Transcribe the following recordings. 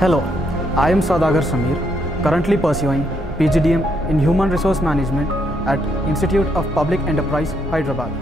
Hello, I am Sadagar Samir, currently pursuing PGDM in Human Resource Management at Institute of Public Enterprise, Hyderabad.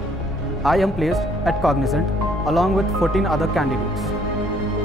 I am placed at Cognizant along with 14 other candidates.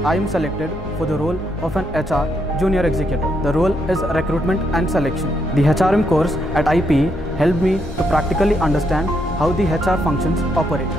I am selected for the role of an HR junior executive. The role is recruitment and selection. The HRM course at IPE helped me to practically understand how the HR functions operate.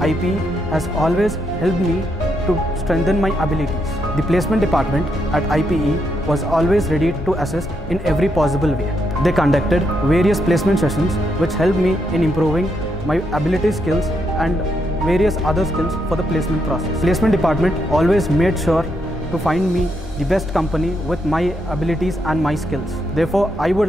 IPE has always helped me to strengthen my abilities. The placement department at IPE was always ready to assist in every possible way. They conducted various placement sessions which helped me in improving my ability skills and various other skills for the placement process. Placement department always made sure to find me the best company with my abilities and my skills. Therefore, I would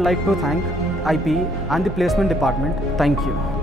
like to thank IPE and the placement department. Thank you.